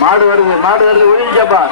மாடு வருது மாடு வருது ஒழிஞ்சப்பா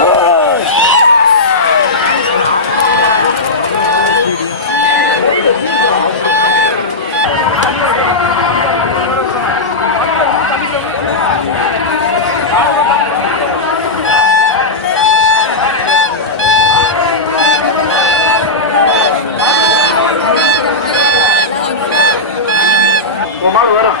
உன் மாடு வரும்.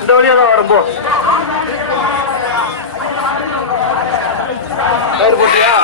இந்த வழியா தான் வரும் போ. கயிறு போட்டியா?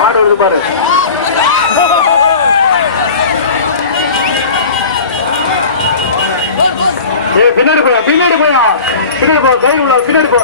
மாடு வருது பாரு. ஏ பின்னாடி போயா பின்னாடி போயா. பின்னாடி போ கயிறு உள்ள பின்னாடி போ.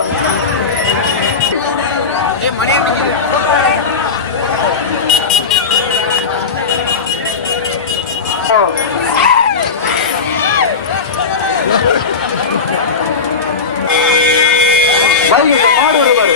ஓ. பைக் இந்த மாடு வருது பாரு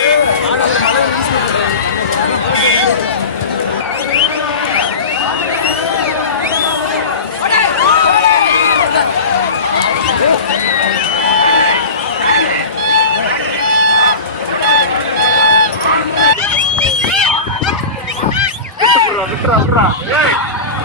விட்டுறா, விட்டுறா, விட்டுறா. ஏய்,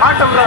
மாட்டை விட்றா.